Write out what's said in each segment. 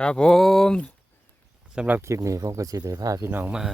ครับผมสำหรับคลิปนี้ผมก็สิได้พาพี่น้องมา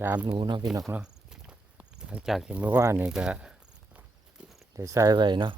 ยามหนูเนาะพี่น้องเนาะหลังจากที่เมื่อวานนี่ก็ได้ใส่ไว้เนาะ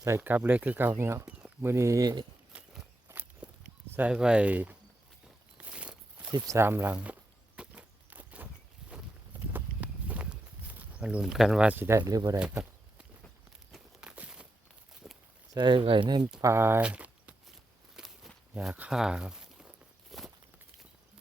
ใส่กลับเล็กคือเก่าพี่น้องมื้อนี้ใส่ไว้สิบสามหลังมาลุ้นกันว่าสิได้หรือบ่ได้ครับ ใส่ไว้ในปลาหยาค่าครับ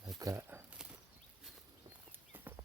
แล้วก็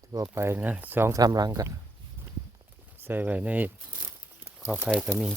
ทั่วไปนะสองสามลังก็ใส่ไว้ในกอไผ่ก็มี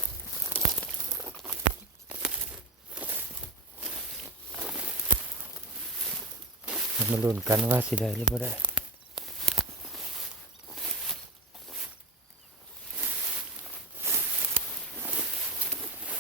มาลุ้นกันว่าสิได้หรือไม่ได้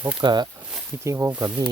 ผมก็จริงๆผมก็มี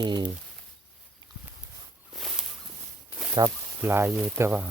กับหลายอยู่แต่ว่า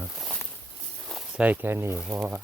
ใส่แค่นี้เพราะว่า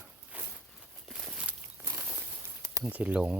มันสิหลง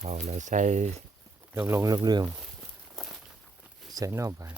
เอาแล้วใส่ลงลงเรื่อมๆใส่นอกบ้าน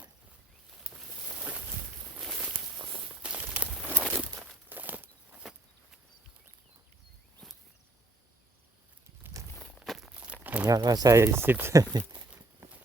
ผมอยากว่าใส่สิบ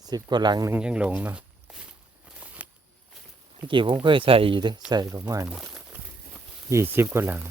สิบกว่าหลังหนึ่งยังหลงเนาะที่กี่ผมเคยใส่อยู่ด้อใส่ประมาณยี่สิบกว่าหลัง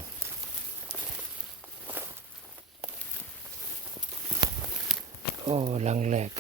โอ้หลังแรก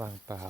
วางเปล่า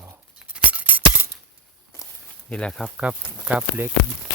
นี่แหละครับกับกับเล็ก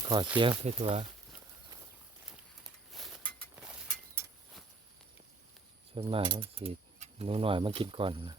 ขอเสียงเพื่อตัวส่วนมากต้องสี หนูหน่อยมากินก่อนนะ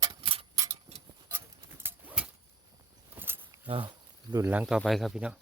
เอาดุนหลังต่อไปครับพี่น้อง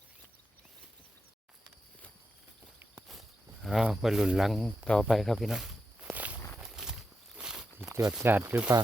เอาไปหลุนหลังต่อไปครับพี่น้องสิจวดจัดหรือเปล่า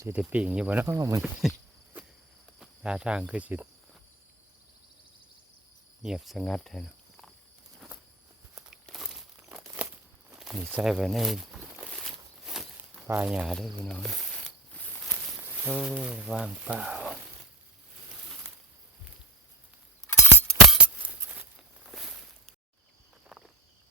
สิจะปีงอยู่บ่เนาะมึงท่าทางคือสิเงียบสงัดแท้เนาะ นี่ใส่ไว้ในป่าหญ้าเด้วยพี่น้องโอ้ว่างเปล่า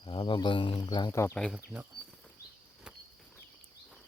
เอามาเบิ่งล้างต่อไปครับพี่น้อง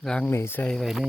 ล้างนี่ใส่ไว้ใน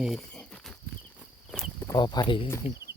กอไผ่เด้อพี่น้อง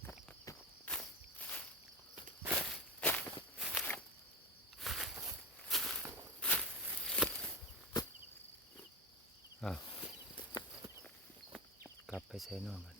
กลับไป ใส่นอกกัน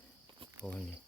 โอ้ยนี่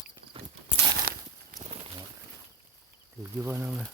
ถืออยู่บ้านน้องเลย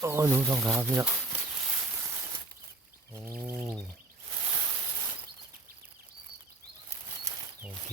โอ้หนูทองขาวพี่น้องโอ้โอเค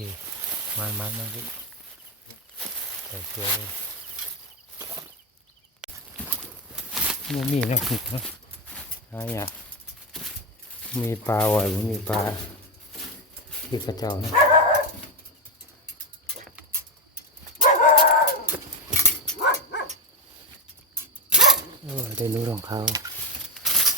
มันมันมันพี่ใส่ตัวเลยมันมีนะหายากมีปลาไหวบ่มีปลา ที่กระเจ้านะโอ้ได้รู้ของเขา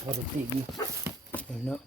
เอาไปปีกนี่เนเนาะ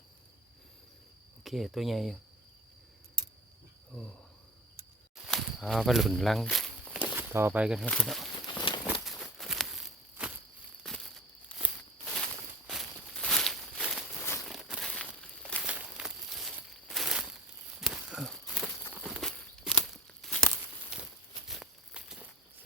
โอเค ตัวใหญ่อยู่โอ้เอาไปหลุนลังต่อไปกันครับพี่น้อง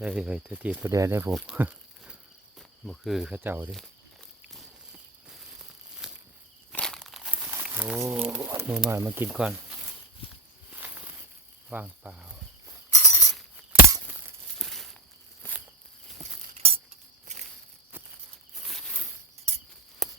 ช่เลยตัวตีตัวแดงได้ผมบ่คือข้าเจ้าดิโอ้หนูหน่อยมากินก่อน ว่างเปล่า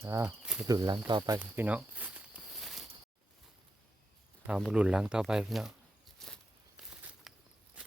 อ้าวไปหลุนล้างต่อไปพี่น้องเอาไปหลุนล้างต่อไปพี่น้อง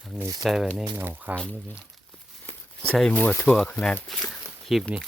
ทางนี้ใส่ไว้ในเงาขามเลยพี่น้องใส่มัวทั่วขนาดคลิปนี้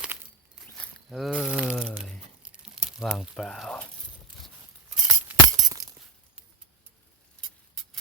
เอ้ยว่างเปล่า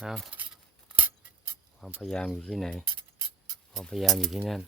เอาความพยายามอยู่ที่ไหน ความพยายามอยู่ที่นั่น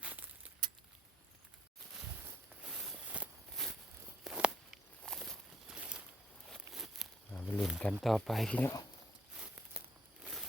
เอาลุ้นกันต่อไปพี่น้อง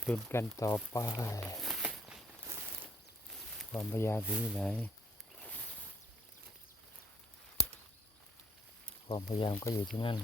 ลุ้นกันต่อไป ความพยายามอยู่ที่ไหน ความพยายามก็อยู่ที่นั่น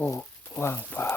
โอ้ ว่างเปล่า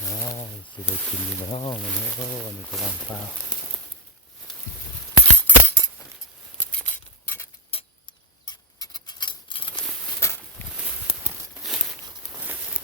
อ๋อสิได้กินอยู่แล้ววันนี้โ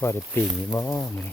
อ้วันนี้ก็ว่างเปล่าว่าได้ปิ่งอยู่บ่มื้อนี้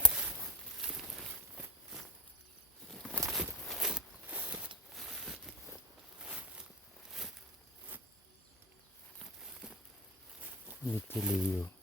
มีกิลีอยู่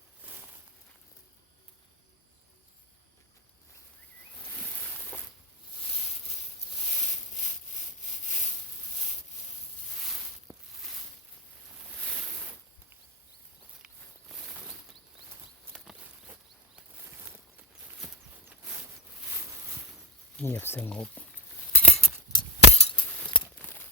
เงียบสงบ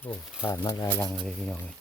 โอ้ผ่านมาลายลังเลยพี่น้องเอ้ย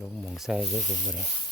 ลงมองใส่เยอะผมก็ไ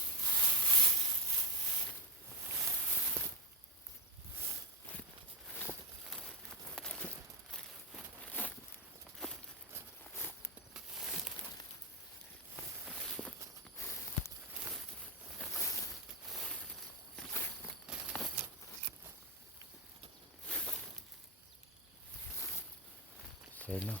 เนาะ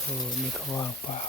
โอ้นี่เขาว่างเปล่า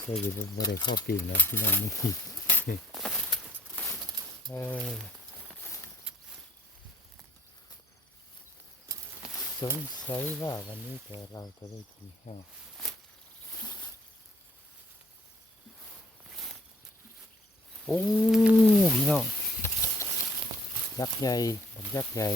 ใช่หรือว่าได้ข้อปีกแล้วพี่น้องนี่เออสงสัยว่าวันนี้แต่เราจะได้กินแห้ง โอ้พี่น้องยักษ์ใหญ่ผมยักษ์ใหญ่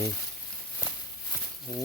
โอ้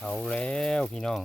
เอาแล้วพี่น้อง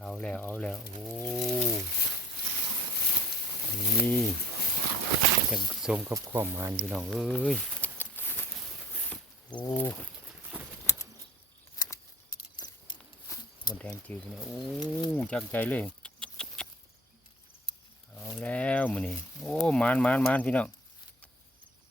เอาแล้วเอาแล้วโอ้นี่จังสมกับความหมานพี่น้องเอ้ยโอ้หมดแดงจืดพี่น้องโอ้จักใจเลย เอาแล้วมือนี่โอ้มานมานมานพี่น้อง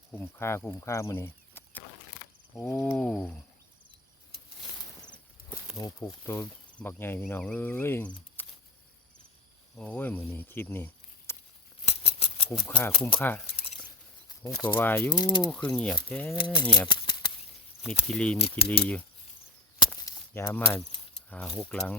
คุ้มค่าคุ้มค่ามือนี่โอ้โอ้ผูกตัวบักใหญ่พี่น้องเอ้ยโอ้ยมือนี่คลิปนี่คุ้มค่าคุ้มค่าผมก็ว่าอยู่คือเงียบแท้เงียบมีกิลีมีกิลีอยู่ยามมาหาหกหลัง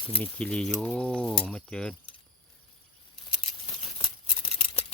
ที่มีกิลีอยู่มาเจอ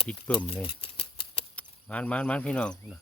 ปิดเปิ่มเลยมานมานมานพี่น้องนะ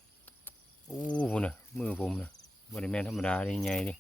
โอ้โหนะมือผมนะบริแมนธรรมดาเลยไงนี่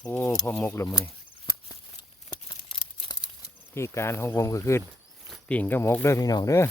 โอ้พ่อมกเลยมันนี่ที่การของผมก็คือปิ่งกับมกเด้อพี่น้องเด้อ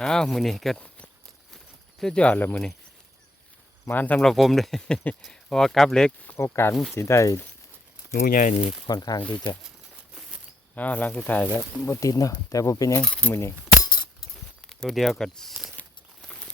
อ้าวมือนี่ก็สุดยอดเลยมือนี่มานสำหรับผมเลยเพราะว่ากับเล็กโอกาสมันสิได้นูใหญ่นี่ค่อนข้างที่จะอ้าวหลังสุดท้ายแล้วบ่ติดเนาะแต่บ่เป็นยังมือนี้ ตัวเดียวกับ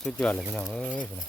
สุดยอดเลยพี่น้องเอ้ยพุ่นน่ะ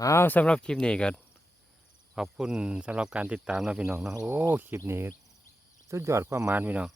อ้าสำหรับคลิปนี้ก็ขอบคุณสำหรับการติดตามนะพี่น้องเนาะโอ้คลิปนี้สุดยอดความมานพี่น้อง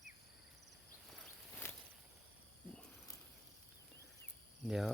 เดี๋ยว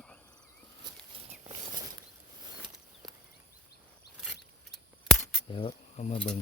เดี๋ยวเอามาเบิ่ง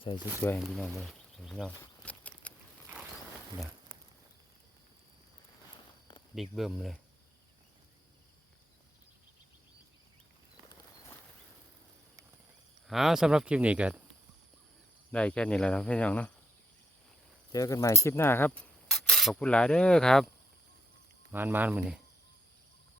ใส่สวยๆให้พี่น้องเบิ่งให้พี่น้องนะ บิ๊กเบิ่มเลยเอาสำหรับคลิปนี้ก็ได้แค่นี้แหละนะพี่น้องเนาะ เจอกันใหม่คลิปหน้าครับ ขอบคุณหลายเด้อครับ มานมานมือนี้